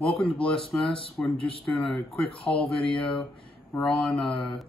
Welcome to Blessed Mess. We're just doing a quick haul video. We're on a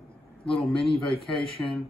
little mini vacation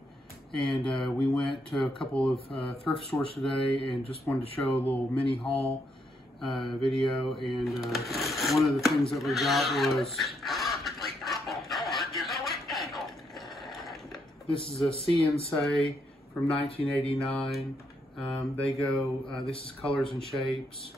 and uh, we went to a couple of uh, thrift stores today and just wanted to show a little mini haul uh, video. And uh, one of the things that we got was this is a Say from 1989. Um, they go, uh, this is colors and shapes.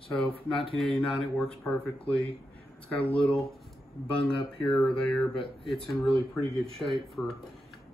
So 1989, it works perfectly. It's got a little bung up here or there, but it's in really pretty good shape for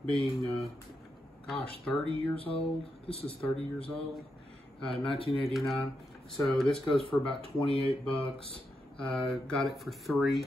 being, uh, gosh, 30 years old. This is 30 years old, uh, 1989. So this goes for about 28 bucks. Uh, got it for three.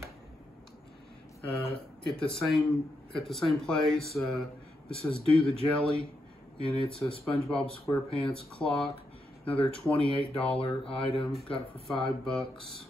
Uh, at the same at the same place, uh, this is Do the Jelly, and it's a SpongeBob SquarePants clock. Another $28 item, got it for five bucks.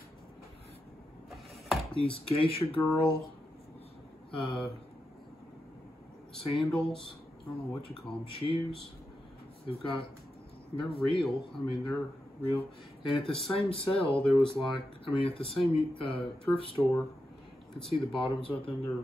These Geisha Girl uh, sandals, I don't know what you call them, shoes. They've got, they're real. I mean, they're real. And at the same sale, there was like, I mean, at the same uh, thrift store, you can see the bottoms of them, they're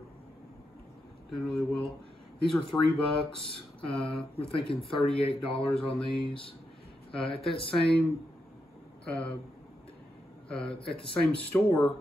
doing really well. These are three bucks. Uh, we're thinking $38 on these. Uh, at that same uh, uh, at the same store,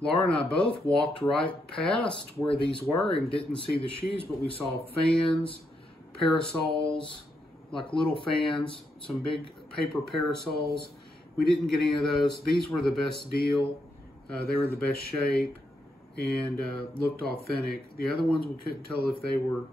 Laura and I both walked right past where these were and didn't see the shoes, but we saw fans, parasols, like little fans, some big paper parasols. We didn't get any of those. These were the best deal. Uh, they were in the best shape and uh, looked authentic. The other ones we couldn't tell if they were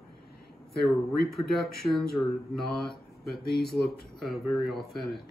if they were reproductions or not but these looked uh, very authentic.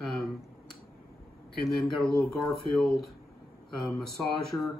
Um, and then got a little Garfield uh, massager.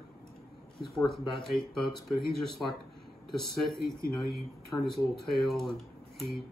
He's worth about eight bucks, but he just like to sit, you know, you turn his little tail and he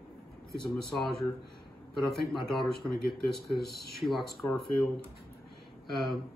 is a massager. But I think my daughter's going to get this because she likes Garfield. Um,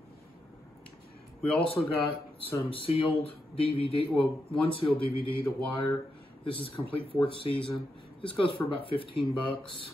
we also got some sealed DVD, well, one sealed DVD, The Wire. This is complete fourth season. This goes for about 15 bucks.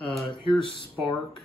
Uh, here's Spark,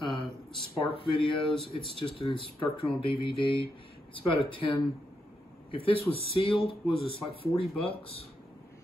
uh, Spark videos. It's just an instructional DVD. It's about a 10, if this was sealed, was this like 40 bucks?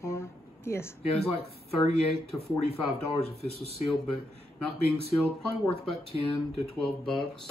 Or? Yes. Yeah, it's like 38 to $45 if this was sealed, but not being sealed, probably worth about 10 to 12 bucks.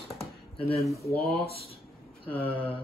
And then Lost, uh,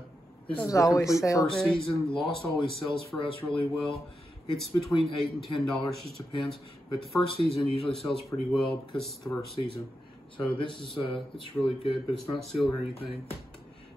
this Those is the complete first good. season. Lost always sells for us really well. It's between eight and ten dollars, just depends. But the first season usually sells pretty well because it's the first season. So this is uh, it's really good, but it's not sealed or anything.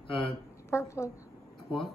Uh, spark plugs. What?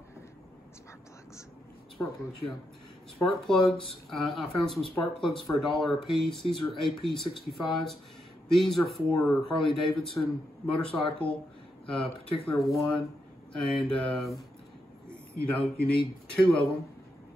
Spark plugs. Spark plugs, yeah. Spark plugs. Uh, I found some spark plugs for a dollar a piece. These are AP65s. These are for Harley Davidson motorcycle, uh, particular one, and uh, you know you need two of them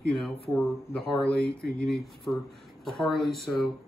you know, for the Harley, you need for, for Harley. So,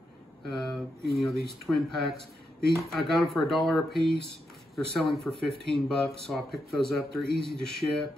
uh, you know, these twin packs, I got them for a dollar a piece. They're selling for 15 bucks. So I picked those up. They're easy to ship.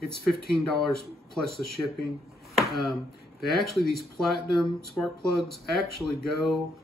It's $15 plus the shipping. Um, they actually, these platinum spark plugs actually go,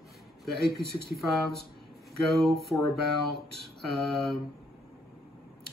the AP65s go for about um,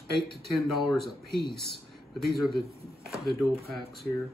eight to $10 a piece. But these are the, the dual packs here.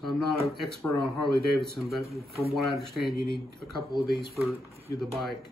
So I'm not an expert on Harley Davidson, but from what I understand, you need a couple of these for the bike.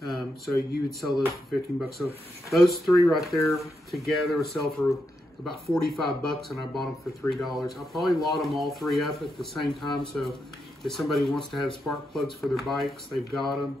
Um, so you would sell those for 15 bucks. So those three right there together sell for about 45 bucks and I bought them for $3. I'll probably lot them all three up at the same time. So if somebody wants to have spark plugs for their bikes, they've got them.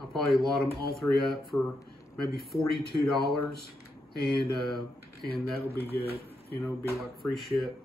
I'll probably lot them all three up for maybe $42 and, uh, and that will be good. You know, be like free ship.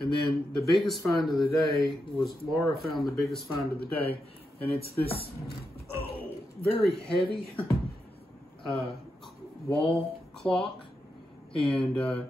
And then the biggest find of the day was Laura found the biggest find of the day, and it's this oh, very heavy uh, wall clock. And uh,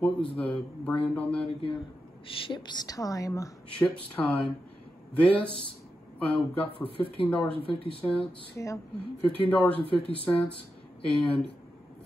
what was the brand on that again? Ship's Time. Ship's Time. This uh, we got for $15.50. Yeah. Mm -hmm. $15.50. And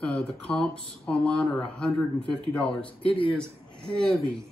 uh, the comps online are $150. It is heavy.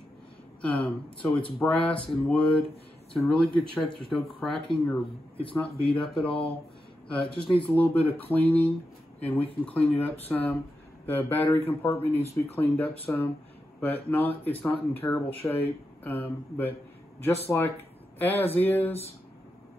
Um, so it's brass and wood. It's in really good shape. There's no cracking or it's not beat up at all. Uh, it just needs a little bit of cleaning and we can clean it up some. The battery compartment needs to be cleaned up some, but not it's not in terrible shape. Um, but just like as is,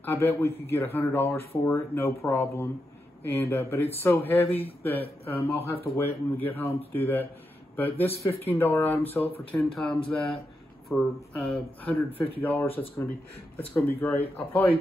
I bet we could get a hundred dollars for it, no problem. And uh, but it's so heavy that um, I'll have to wait when we get home to do that. But this fifteen dollar item, sell it for ten times that for uh, $150. That's going to be that's going to be great. I'll probably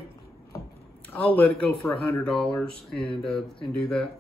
I'll let it go for $100 and uh, and do that.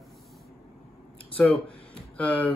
So uh,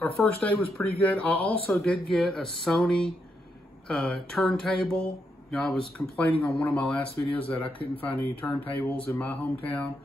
our first day was pretty good. I also did get a Sony uh, turntable. You know, I was complaining on one of my last videos that I couldn't find any turntables in my hometown,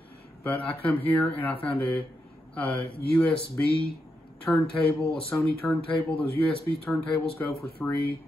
but I come here and I found a, a USB turntable, a Sony turntable. Those USB turntables go for three,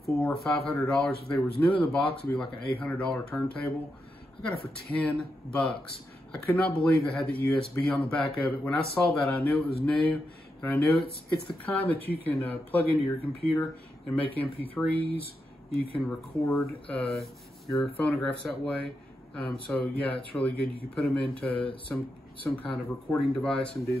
four, five hundred dollars. If they was new in the box, it'd be like an eight hundred dollar turntable. I got it for ten bucks. I could not believe it had the USB on the back of it. When I saw that, I knew it was new, and I knew it's it's the kind that you can uh, plug into your computer and make MP3s. You can record uh, your phonographs that way. Um, so yeah, it's really good. You can put them into some some kind of recording device and do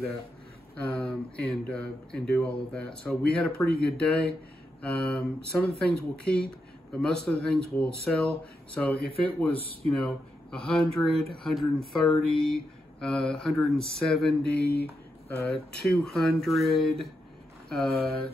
that um, and uh, and do all of that. So we had a pretty good day. Um, some of the things we'll keep, but most of the things we'll sell. So if it was, you know, 100, 130, uh, 170, uh, 200, uh,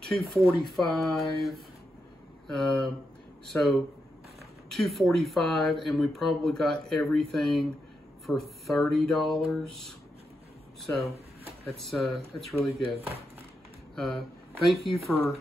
245, uh, so 245 and we probably got everything for $30. So that's, uh, that's really good. Uh, thank you for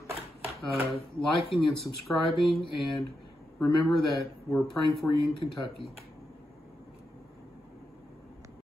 uh, liking and subscribing. And remember that we're praying for you in Kentucky.